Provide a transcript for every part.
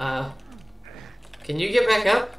Uh, can you get back up?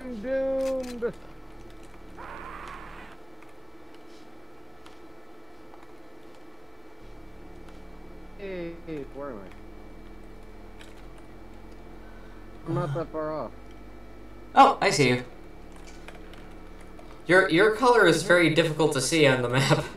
I'm doomed. Hey, hey, where am I? I'm not that far off. Oh, I see you. Your your color is very difficult to see on the map.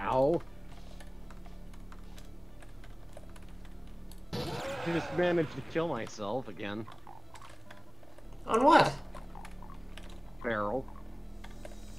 Ow. I just managed to kill myself again. On what? Barrel.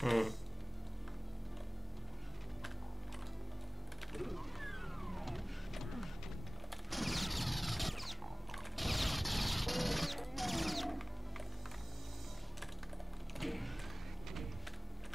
Hmm.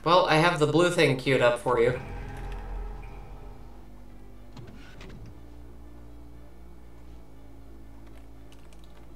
Well, I have the blue thing queued up for you.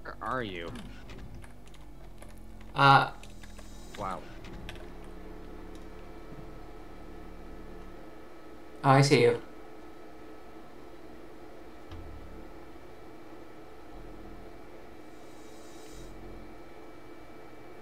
Where are you? Uh, Wow. oh, I see you.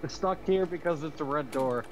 It's stuck here because it's a red door.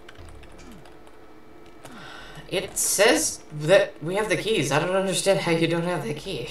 It says that we have the keys. I don't understand how you don't have the key.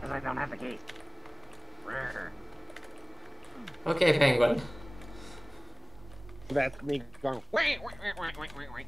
Because I don't have the key. Okay, Penguin. That's me going. Wait, wait, wait, wait, wait, wait, wait.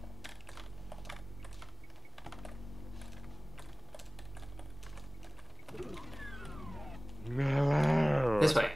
This way.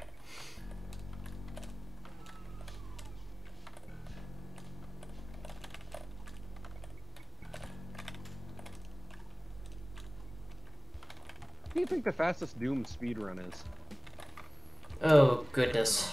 What do you think the fastest Doom speedrun is? Oh, goodness.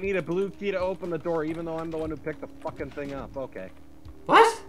Need a blue key to open the door, even though I'm the one who picked the fucking thing up. Okay. What?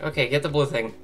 Okay, get the blue thing.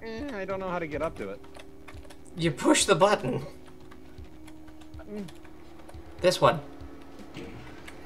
Eh, I don't know how to get up to it. You push the button. This one.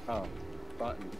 Oh, button.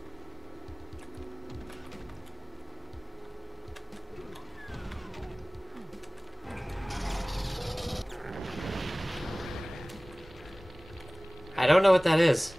Don't know what that is.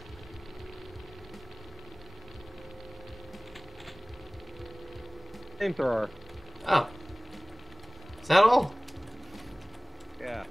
Flamethrower. Oh. Is that all? Yeah.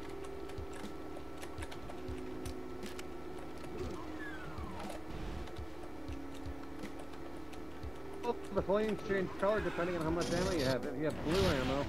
The flames change color depending on how much ammo you have. If you have blue ammo,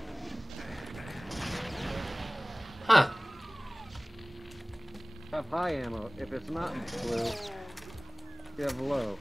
Huh. you have high ammo. If it's not blue, you have low.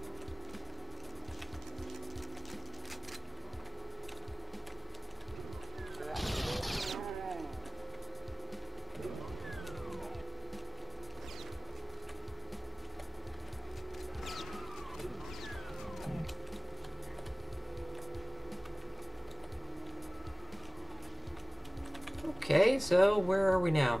Okay, so where are we now?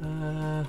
Uh...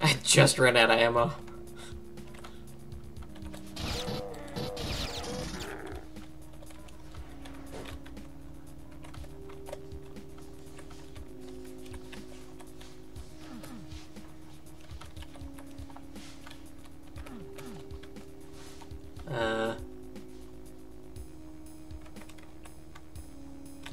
I just ran out of ammo.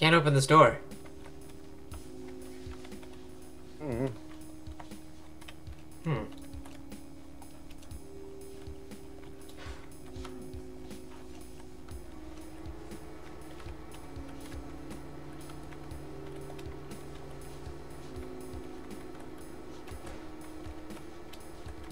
Can't open this door. hmm Hmm.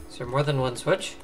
Is there more than one switch?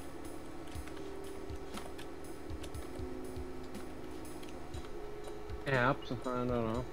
I don't know.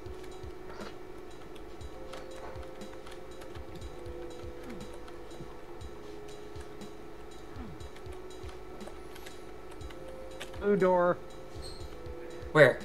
Blue door. Where?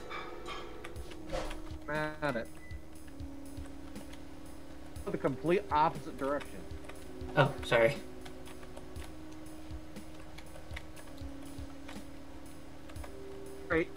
At it. The complete opposite direction. Oh, sorry. Great.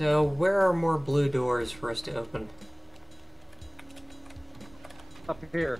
So where are more blue doors for us to open? Up here.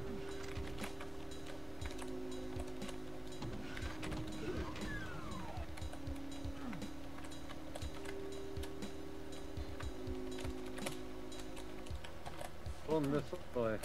Going this way.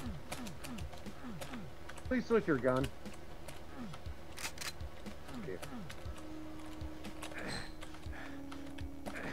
Please switch your gun.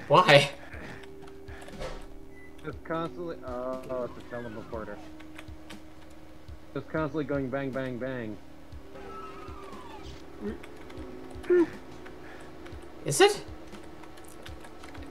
Why? Just constantly. Oh, oh, it's a teleporter. Just constantly going bang, bang, bang. Is it?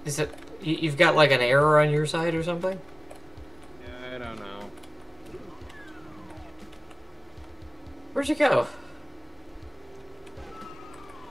Is it? You, you've got like an error on your side or something? Yeah, I don't know. Where'd you go?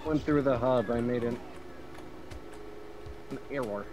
Went through the hub. I made an an error.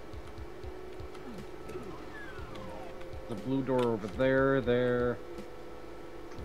The blue door over there, there,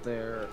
there.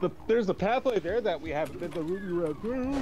The, there's a pathway there that we haven't been the Ruby Road through.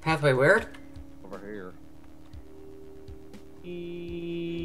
Pathway where? Over here. E...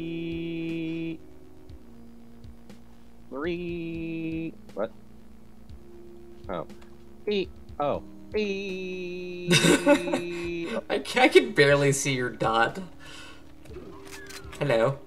Three... What? Oh. E... Oh. E... I, ca- I can barely see your dot. Hello.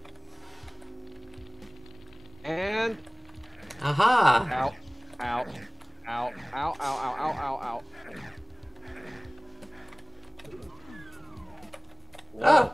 And Aha! out, out, out, out, out, out, out, out, out. Oh.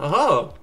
Oh!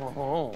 Oh.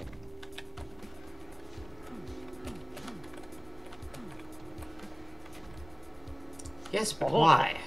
Yes, uh-huh. but why?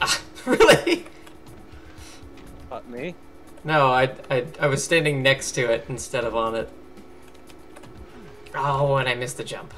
Ah, really? Not me? No, I, I I was standing next to it instead of on it. Oh, and I missed the jump.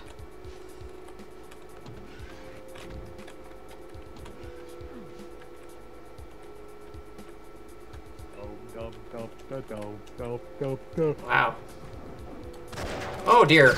Go, go, go, go, go, go, go. Wow. Oh dear.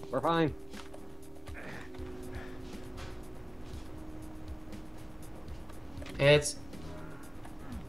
We're fine. it's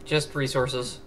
just resources.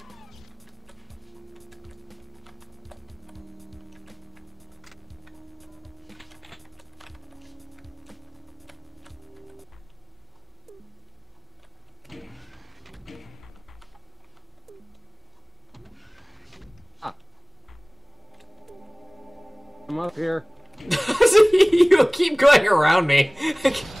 I'm up here. you keep going around me.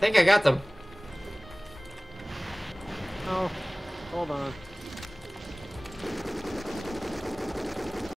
think I got them.